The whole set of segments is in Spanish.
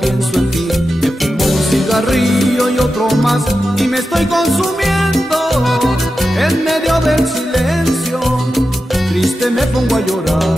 pienso en ti y me estoy consumiendo en medio del silencio. Triste me pongo a llorar.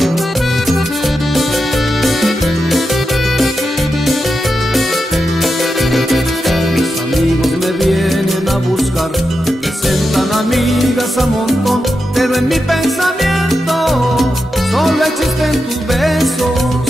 Mis amigos me vienen a buscar, me presentan amigas a montón, pero en mi pensamiento solo existen tus besos.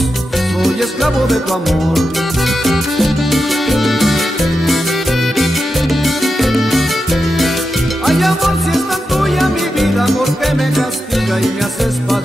Soy esclavo de tu amor.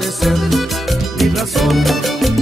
Mi razón,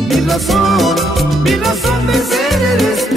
mi razón, mi razón de ser eres tú.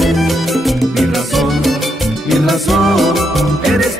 Mi razón, mi razón, eres tú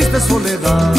triste soledad.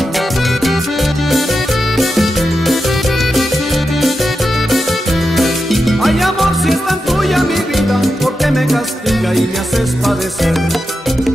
Ay amor, si es tan tuya mi vida, ¿por qué me castiga y me haces padecer?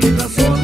Mi razón,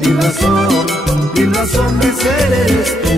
mi razón, mi razón de ser eres tú.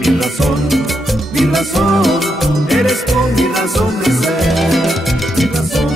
Mi razón, mi razón, eres tú mi razón de ser. Mi razón,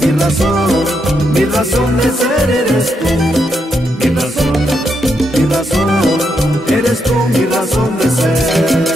mi razón, mi razón de ser eres tú. Eres tú mi razón de ser.